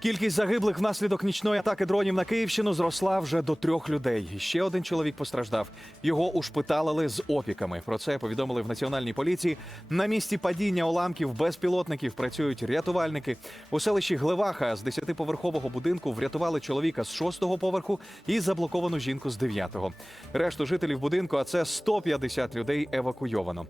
Кількість загиблих внаслідок нічної атаки дронів на Київщину зросла вже до трьох людей. Ще один чоловік постраждав. Його ушпиталили з опіками. Про це повідомили в національній поліції. На місці падіння уламків безпілотників працюють рятувальники. У селищі Глеваха з 10-поверхового будинку врятували чоловіка з 6-го поверху і заблоковану жінку з 9-го. Решту жителів будинку, а це 150 людей, евакуйовано.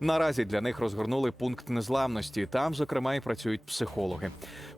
Наразі для них розгорнули пункт незламності. Там, зокрема, і працюють психологи.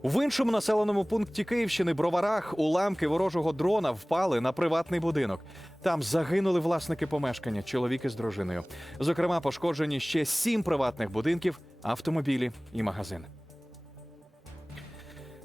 В іншому населеному пункті Київщини Броварах уламки ворожого дрона впали на приватний будинок. Там загинули власники помешкання, чоловіки з дружиною. Зокрема, пошкоджені ще сім приватних будинків, автомобілі і магазини.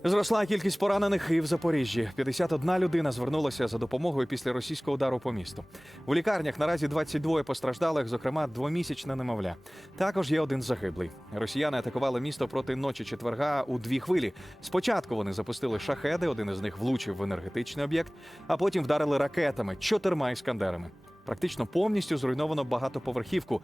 Зросла кількість поранених і в Запоріжжі. 51 людина звернулася за допомогою після російського удару по місту. У лікарнях наразі 22 постраждалих, зокрема двомісячне немовля. Також є один загиблий. Росіяни атакували місто проти ночі четверга у дві хвилі. Спочатку вони запустили шахеди, один із них влучив в енергетичний об'єкт, а потім вдарили ракетами чотирма іскандерами. Практично повністю зруйновано багатоповерхівку.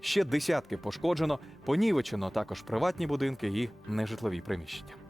Ще десятки пошкоджено, понівечено також приватні будинки і нежитлові приміщення.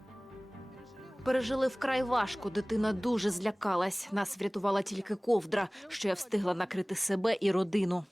Пережили вкрай важко. Дитина дуже злякалась. Нас врятувала тільки ковдра, що я встигла накрити себе і родину.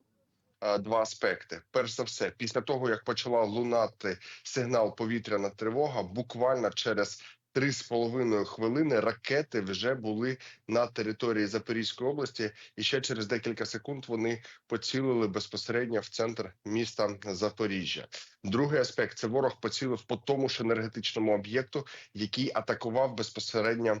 е, два аспекти. Перш за все, після того як почала лунати сигнал повітряна тривога, буквально через три з половиною хвилини ракети вже були на території Запорізької області, і ще через декілька секунд вони поцілили безпосередньо в центр міста Запоріжжя. Другий аспект це ворог поцілив по тому ж енергетичному об'єкту, який атакував безпосередньо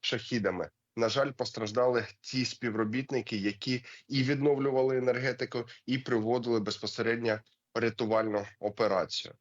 шахідами. На жаль, постраждали ті співробітники, які і відновлювали енергетику, і проводили безпосередньо рятувальну операцію.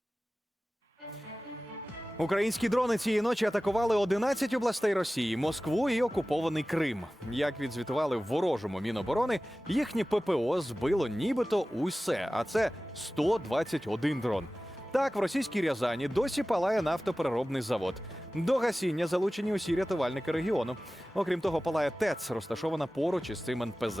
Українські дрони цієї ночі атакували 11 областей Росії, Москву і окупований Крим. Як відзвітували в ворожому міноборони, їхнє ППО збило нібито усе, а це 121 дрон. Так, в російській Рязані досі палає нафтопереробний завод. До гасіння залучені усі рятувальники регіону. Окрім того, палає ТЕЦ, розташована поруч із цим НПЗ.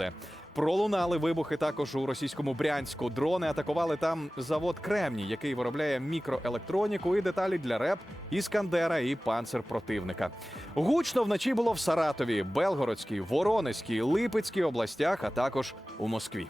Пролунали вибухи також у російському Брянську. Дрони атакували там завод Кремній, який виробляє мікроелектроніку і деталі для РЕП, іскандера і панцер противника. Гучно вночі було в Саратові, Белгородській, Воронезькій, Липецькій областях, а також у Москві.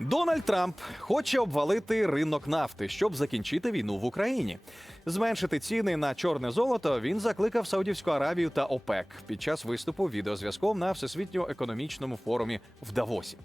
Дональд Трамп хоче обвалити ринок нафти, щоб закінчити війну в Україні. Зменшити ціни на чорне золото він закликав Саудівську Аравію та ОПЕК під час виступу відеозв'язком на всесвітньо-економічному форумі в Давосі.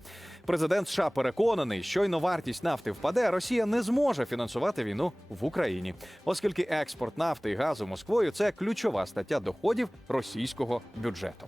Президент США переконаний, щойно вартість нафти впаде, Росія не зможе фінансувати війну в Україні, оскільки експорт нафти і газу Москвою це ключова стаття доходів російського бюджету.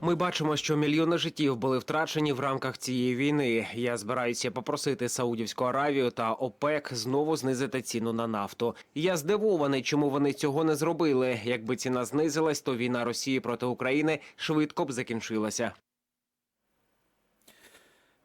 Ми бачимо, що мільйони життів були втрачені в рамках цієї війни. Я збираюся попросити Саудівську Аравію та ОПЕК знову знизити ціну на нафту. Я здивований, чому вони цього не зробили. Якби ціна знизилась, то війна Росії проти України швидко б закінчилася.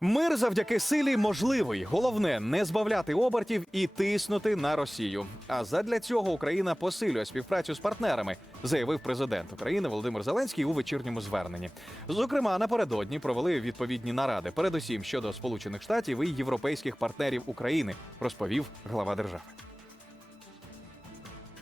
Мир завдяки силі можливий. Головне не збавляти обертів і тиснути на Росію. А задля цього Україна посилює співпрацю з партнерами, заявив президент України Володимир Зеленський у вечірньому зверненні. Зокрема, напередодні провели відповідні наради, передусім щодо Сполучених Штатів і європейських партнерів України, розповів глава держави.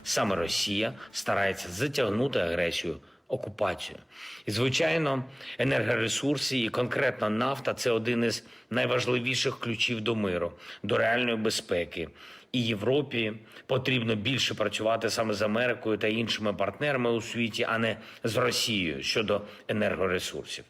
Саме Росія старається затягнути агресію, окупацію. І, звичайно, енергоресурси і конкретно нафта це один із найважливіших ключів до миру, до реальної безпеки. І Європі потрібно більше працювати саме з Америкою та іншими партнерами у світі, а не з Росією щодо енергоресурсів.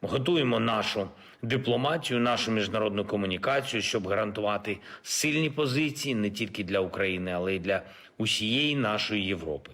Готуємо нашу дипломатію, нашу міжнародну комунікацію, щоб гарантувати сильні позиції не тільки для України, але й для усієї нашої Європи.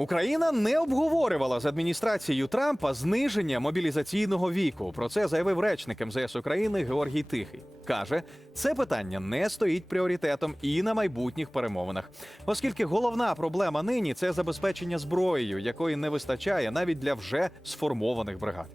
Україна не обговорювала з адміністрацією Трампа зниження мобілізаційного віку. Про це заявив речник МЗС України Георгій Тихий. каже, це питання не стоїть пріоритетом і на майбутніх перемовинах, оскільки головна проблема нині це забезпечення зброєю, якої не вистачає навіть для вже сформованих бригад.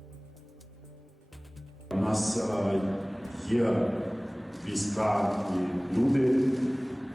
У нас е, є війська і люди,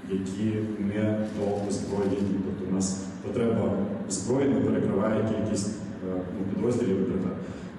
які не до озброєні. Тобто у нас потреба зброї не перекриває кількість е, ну, підрозділів.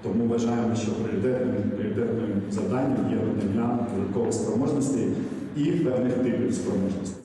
Тому вважаємо, що пріоритетним, пріоритетним завданням є надання додаткових спроможностей і певних типів спроможностей.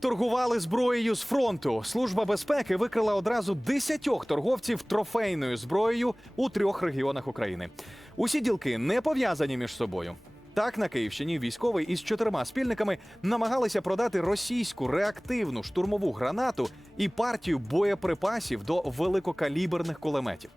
Торгували зброєю з фронту. Служба безпеки викрила одразу десятьох торговців трофейною зброєю у трьох регіонах України. Усі ділки не пов'язані між собою. Так, на Київщині військовий із чотирма спільниками намагалися продати російську реактивну штурмову гранату і партію боєприпасів до великокаліберних кулеметів.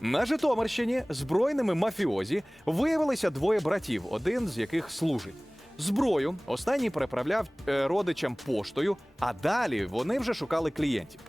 На Житомирщині збройними мафіозі виявилися двоє братів, один з яких служить. Зброю останній переправляв е, родичам поштою, а далі вони вже шукали клієнтів.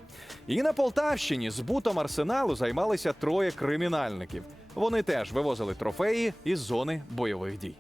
І на Полтавщині збутом арсеналу займалися троє кримінальників. Вони теж вивозили трофеї із зони бойових дій.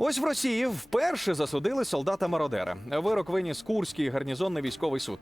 Ось в Росії вперше засудили солдата-мародера. Вирок виніс Курський гарнізонний військовий суд.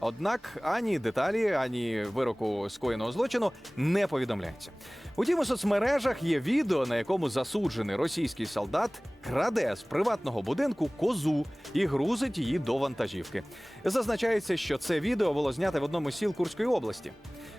Однак ані деталі, ані вироку скоєного злочину не повідомляється. Утім, у соцмережах є відео, на якому засуджений російський солдат краде з приватного будинку козу і грузить її до вантажівки. Зазначається, що це відео було знято в одному з сіл Курської області.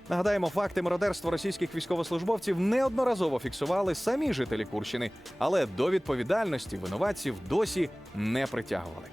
Нагадаємо, факти мародерства російських військовослужбовців неодноразово фіксували самі жителі Курщини, але до відповідальності винуватців досі не притягували.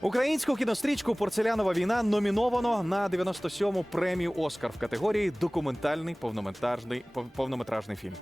Українську кінострічку Порцелянова війна номіновано на 97-му премію Оскар в категорії Документальний повнометражний пов- повнометражний фільм.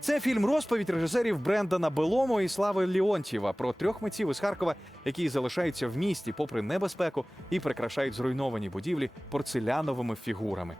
Це фільм розповідь режисерів Брендана Белому і Слави Ліонтьєва про трьох митців із Харкова, які залишаються в місті попри небезпеку і прикрашають зруйновані будівлі порцеляновими фігурами.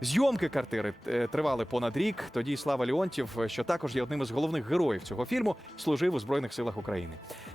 Зйомки картири е, тривали понад рік. Тоді Слава Леонтьєв, що також є одним із головних героїв цього фільму, служив у збройних силах України.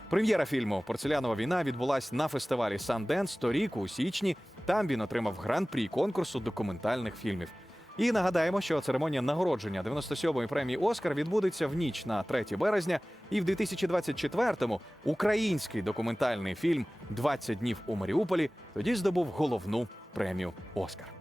Прем'єра фільму Порцелянова війна відбулась на фестивалі Санденс торік у січні. Там він отримав гран-прі конкурсу документальних фільмів. І нагадаємо, що церемонія нагородження 97-ї премії Оскар відбудеться в ніч на 3 березня. І в 2024-му український документальний фільм «20 днів у Маріуполі тоді здобув головну премію Оскар.